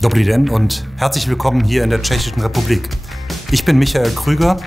Dobrý den und herzlich willkommen hier in der Tschechischen Republik. Ich bin Michael Krüger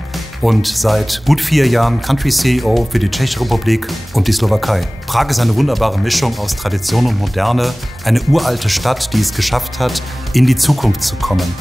und seit gut vier Jahren Country CEO für die Tschechische Republik und die Slowakei. Prag ist eine wunderbare Mischung aus Tradition und Moderne, eine uralte Stadt, die es geschafft hat, in die Zukunft zu kommen.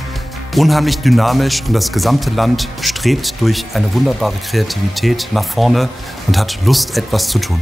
Unheimlich dynamisch und das gesamte Land strebt durch eine wunderbare Kreativität nach vorne und hat Lust, etwas zu tun.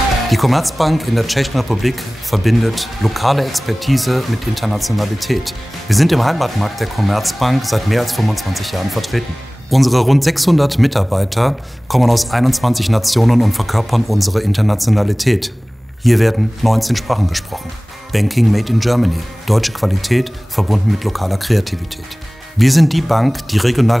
Die Commerzbank in der Tschechischen Republik verbindet lokale Expertise mit Internationalität. Wir sind im Heimatmarkt der Commerzbank seit mehr als 25 Jahren vertreten. Unsere rund 600 Mitarbeiter kommen aus 21 Nationen und verkörpern unsere Internationalität. Hier werden 19 Sprachen gesprochen. Banking made in Germany. Deutsche Qualität verbunden mit lokaler Kreativität. Wir sind die Bank, die regional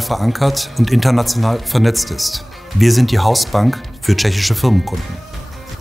verankert und international vernetzt ist. Wir sind die Hausbank für tschechische Firmenkunden.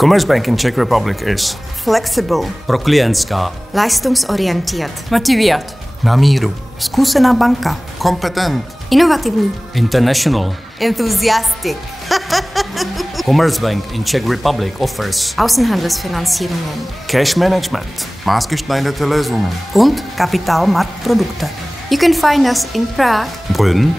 Commerzbank in Czech Republic is flexible, pro klientská, leistungsorientiert, motiviert, na míru, zkušená banka, kompetent, inovativní, international, enthusiastic. Commerzbank in Czech Republic offers Außenhandelsfinanzierungen, cash management, maßgeschneiderte Lösungen und Kapitalmarktprodukte. You can find us in Prague, Brünn.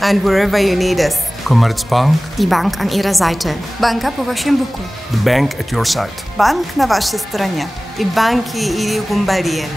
And wherever you need us. Commerzbank, die Bank an Ihrer Seite. Banka po vašem boku. the bank at your side. Bank na vaší straně. I banki ili kumbalie.